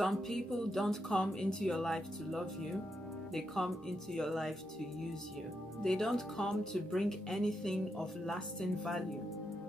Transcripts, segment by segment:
Some people don't come into your life to love you, they come into your life to use you. They don't come to bring anything of lasting value,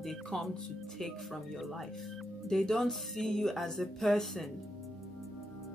they come to take from your life. They don't see you as a person,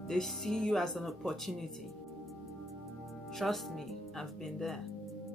they see you as an opportunity. Trust me, I've been there.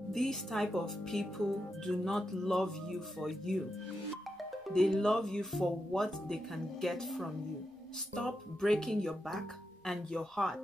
These type of people do not love you for you. They love you for what they can get from you. Stop breaking your back and your heart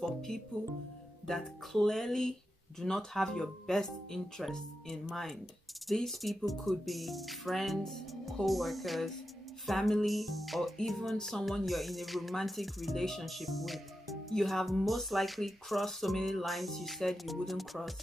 for people that clearly do not have your best interest in mind. These people could be friends, co workers, family, or even someone you're in a romantic relationship with. You have most likely crossed so many lines you said you wouldn't cross,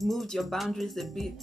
moved your boundaries a bit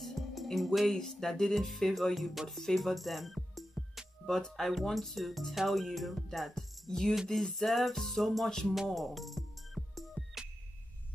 in ways that didn't favor you but favored them. But I want to tell you that you deserve so much more.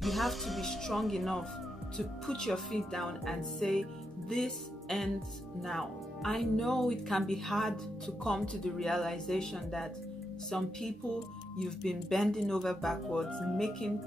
You have to be strong enough to put your feet down and say, This ends now. I know it can be hard to come to the realization that some people you've been bending over backwards, making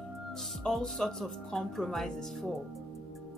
all sorts of compromises for,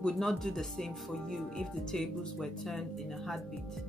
would not do the same for you if the tables were turned in a heartbeat.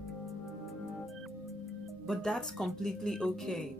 But that's completely okay.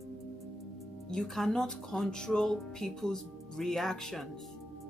You cannot control people's reactions,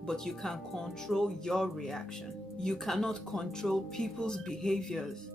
but you can control your reaction. You cannot control people's behaviors,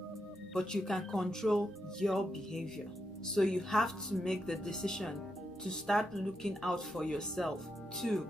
but you can control your behavior. So you have to make the decision to start looking out for yourself too,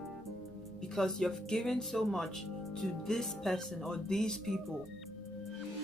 because you've given so much to this person or these people,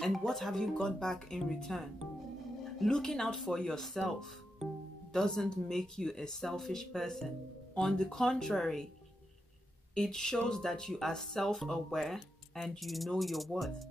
and what have you got back in return? Looking out for yourself doesn't make you a selfish person. On the contrary, it shows that you are self aware and you know your worth.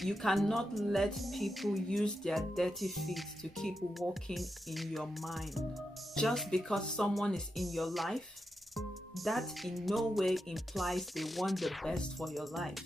You cannot let people use their dirty feet to keep walking in your mind. Just because someone is in your life, that in no way implies they want the best for your life.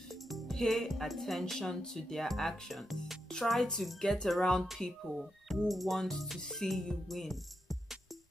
Pay attention to their actions. Try to get around people who want to see you win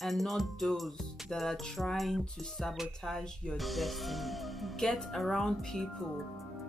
and not those that are trying to sabotage your destiny. Get around people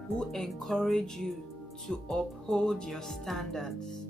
who encourage you to uphold your standards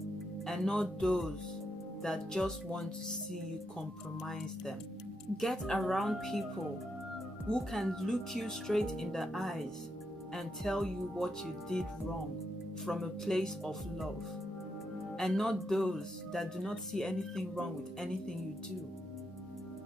and not those that just want to see you compromise them. Get around people who can look you straight in the eyes and tell you what you did wrong from a place of love, and not those that do not see anything wrong with anything you do.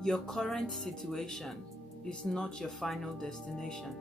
Your current situation is not your final destination,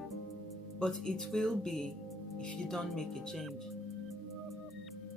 but it will be if you don't make a change.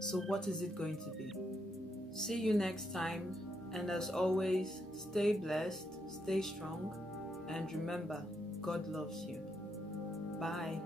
So, what is it going to be? See you next time, and as always, stay blessed, stay strong, and remember, God loves you. Bye.